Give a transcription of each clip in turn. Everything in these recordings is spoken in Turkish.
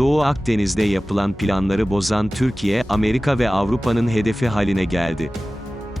Doğu Akdeniz'de yapılan planları bozan Türkiye, Amerika ve Avrupa'nın hedefi haline geldi.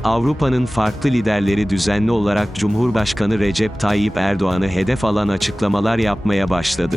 Avrupa'nın farklı liderleri düzenli olarak Cumhurbaşkanı Recep Tayyip Erdoğan'ı hedef alan açıklamalar yapmaya başladı.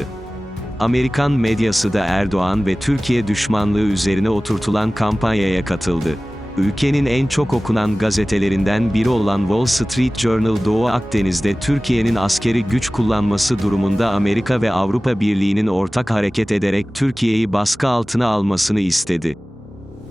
Amerikan medyası da Erdoğan ve Türkiye düşmanlığı üzerine oturtulan kampanyaya katıldı. Ülkenin en çok okunan gazetelerinden biri olan Wall Street Journal Doğu Akdeniz'de Türkiye'nin askeri güç kullanması durumunda Amerika ve Avrupa Birliği'nin ortak hareket ederek Türkiye'yi baskı altına almasını istedi.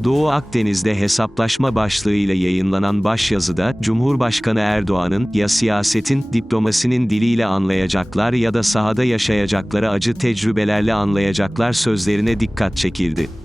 Doğu Akdeniz'de hesaplaşma başlığıyla yayınlanan başyazıda, Cumhurbaşkanı Erdoğan'ın, ya siyasetin, diplomasinin diliyle anlayacaklar ya da sahada yaşayacakları acı tecrübelerle anlayacaklar sözlerine dikkat çekildi.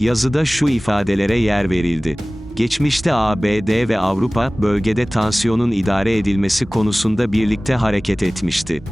Yazıda şu ifadelere yer verildi. Geçmişte ABD ve Avrupa, bölgede tansiyonun idare edilmesi konusunda birlikte hareket etmişti.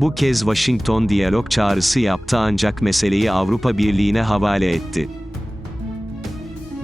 Bu kez Washington diyalog çağrısı yaptı ancak meseleyi Avrupa Birliği'ne havale etti.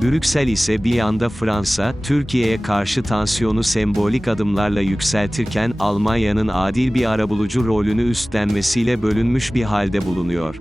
Brüksel ise bir yanda Fransa, Türkiye'ye karşı tansiyonu sembolik adımlarla yükseltirken Almanya'nın adil bir arabulucu rolünü üstlenmesiyle bölünmüş bir halde bulunuyor.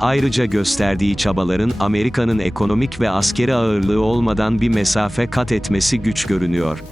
Ayrıca gösterdiği çabaların Amerika'nın ekonomik ve askeri ağırlığı olmadan bir mesafe kat etmesi güç görünüyor.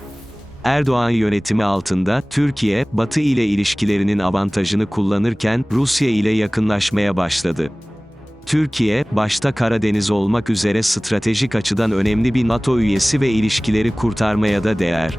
Erdoğan yönetimi altında Türkiye, Batı ile ilişkilerinin avantajını kullanırken Rusya ile yakınlaşmaya başladı. Türkiye, başta Karadeniz olmak üzere stratejik açıdan önemli bir NATO üyesi ve ilişkileri kurtarmaya da değer.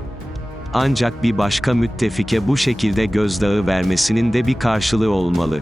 Ancak bir başka müttefike bu şekilde gözdağı vermesinin de bir karşılığı olmalı.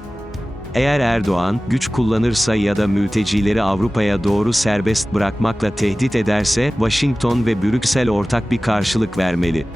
Eğer Erdoğan, güç kullanırsa ya da mültecileri Avrupa'ya doğru serbest bırakmakla tehdit ederse, Washington ve Brüksel ortak bir karşılık vermeli.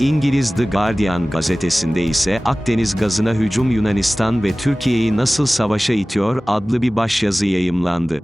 İngiliz The Guardian gazetesinde ise Akdeniz gazına hücum Yunanistan ve Türkiye'yi nasıl savaşa itiyor adlı bir başyazı yayımlandı.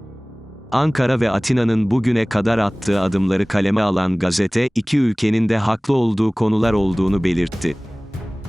Ankara ve Atina'nın bugüne kadar attığı adımları kaleme alan gazete, iki ülkenin de haklı olduğu konular olduğunu belirtti.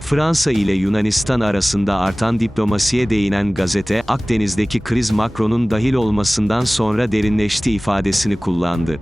Fransa ile Yunanistan arasında artan diplomasiye değinen gazete, Akdeniz'deki kriz Macron'un dahil olmasından sonra derinleşti ifadesini kullandı.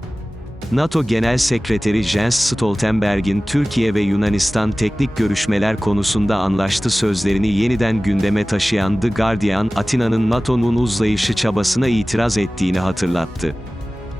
NATO Genel Sekreteri Jens Stoltenberg'in Türkiye ve Yunanistan teknik görüşmeler konusunda anlaştı sözlerini yeniden gündeme taşıyan The Guardian, Atina'nın NATO'nun uzlayışı çabasına itiraz ettiğini hatırlattı.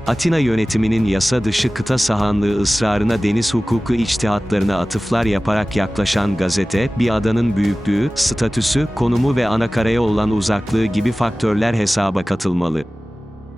Atina yönetiminin yasa dışı kıta sahanlığı ısrarına deniz hukuku içtihatlarına atıflar yaparak yaklaşan gazete, bir adanın büyüklüğü, statüsü, konumu ve anakaraya olan uzaklığı gibi faktörler hesaba katılmalı.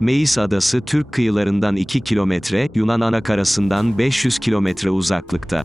Meis Adası Türk kıyılarından 2 kilometre, Yunan anakarasından 500 kilometre uzaklıkta.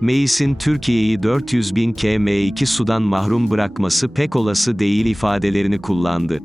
Meis'in Türkiye'yi 400 bin km2 sudan mahrum bırakması pek olası değil ifadelerini kullandı.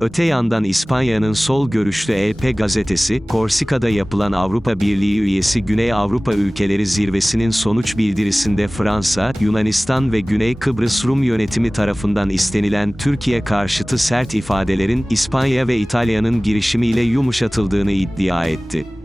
Öte yandan İspanya'nın sol görüşlü LP gazetesi, Korsika'da yapılan Avrupa Birliği üyesi Güney Avrupa ülkeleri zirvesinin sonuç bildirisinde Fransa, Yunanistan ve Güney Kıbrıs Rum yönetimi tarafından istenilen Türkiye karşıtı sert ifadelerin İspanya ve İtalya'nın girişimiyle yumuşatıldığını iddia etti.